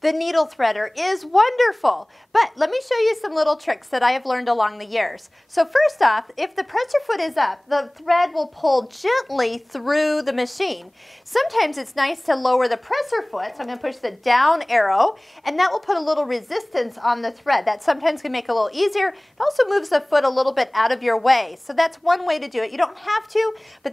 The needle threader is wonderful, but let me show you some little tricks that I have learned along the years. So first off, if the presser foot is up, the thread will pull gently through the machine. Sometimes it's nice to lower the presser foot, so I'm going to push the down arrow, and that will put a little resistance on the thread. That sometimes can make it a little easier. It also moves the foot a little bit out of your way, so that's one way to do it. You don't have to, but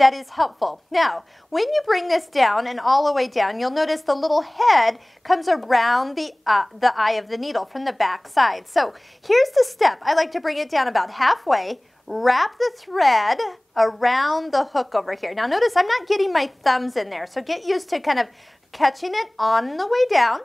that is helpful. Now, when you bring this down and all the way down, you'll notice the little head comes around around the, uh, the eye of the needle from the back side. So here's the step. I like to bring it down about halfway, wrap the thread around the hook over here. Now notice I'm not getting my thumbs in there, so get used to kind of catching it on the way down.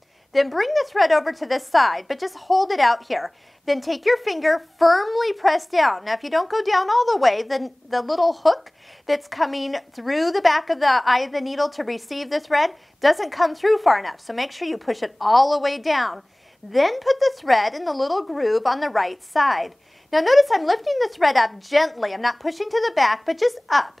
Then bring the thread over to this side, but just hold it out here. Then take your finger, firmly press down. Now if you don't go down all the way, then the little hook that's coming through the back of the eye of the needle to receive the thread doesn't come through far enough. So make sure you push it all the way down. Then put the thread in the little groove on the right side. Now notice I'm lifting the thread up gently. I'm not pushing to the back, but just up.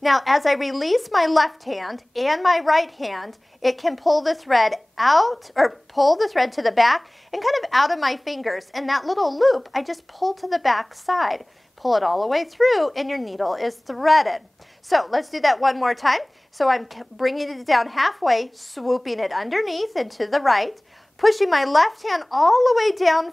Now, as I release my left hand and my right hand, it can pull the thread out or pull the thread to the back and kind of out of my fingers. And that little loop, I just pull to the back side. Pull it all the way through and your needle is threaded. So let's do that one more time. So I'm bringing it down halfway, swooping it underneath and to the right, pushing my left hand all the way down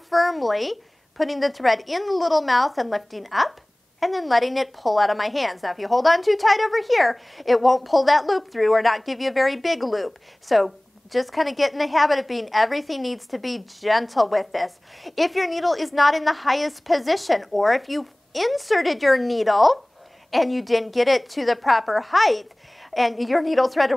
firmly, putting the thread in the little mouth and lifting up and then letting it pull out of my hands. Now, if you hold on too tight over here, it won't pull that loop through or not give you a very big loop. So just kind of get in the habit of being everything needs to be gentle with this. If your needle is not in the highest position or if you inserted your needle and you didn't get it to the proper height, and your needle threader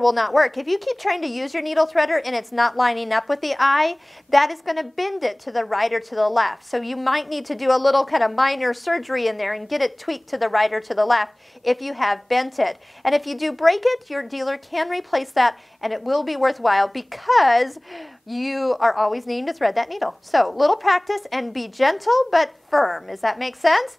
will not work. If you keep trying to use your needle threader and it's not lining up with the eye, that is going to bend it to the right or to the left. So you might need to do a little kind of minor surgery in there and get it tweaked to the right or to the left if you have bent it. And if you do break it, your dealer can replace that and it will be worthwhile because you are always needing to thread that needle. So little practice and be gentle but firm. Does that make sense?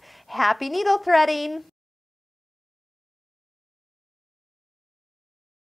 Happy needle threading.